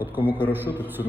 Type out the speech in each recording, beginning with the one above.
От кому хорошо, так це.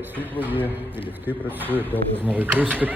І світло є, і ліфти працюють, навіть новий приступ.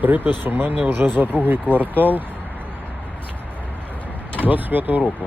Припис у мене вже за другий квартал 25-го року.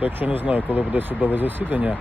Так що не знаю, коли буде судове засідання,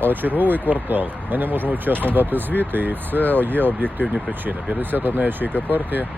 але черговий квартал. Ми не можемо вчасно дати звіти, і це є об'єктивні причини. 51 ячейка партія,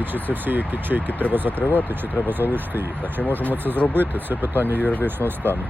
і чи це всі ячейки треба закривати, чи треба залишити їх. А чи можемо це зробити, це питання юридичного стану.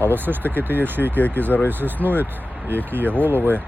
Але все ж таки ті ячейки, які зараз існують, які є голови,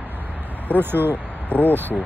прошу, прошу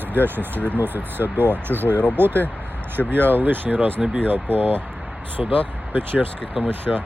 з вдячністю відноситися до чужої роботи, щоб я лишній раз не бігав по судах печерських, тому що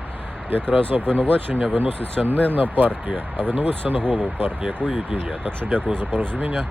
якраз обвинувачення виноситься не на партію, а виноситься на голову партії, якою діє. Так що дякую за порозуміння.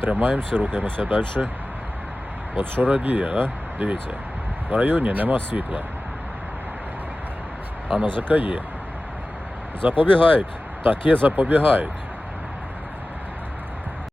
Тримаємося, рухаємося далі. От що радіє, а? дивіться, в районі нема світла, а на ЗК є. Запобігають, таке запобігають.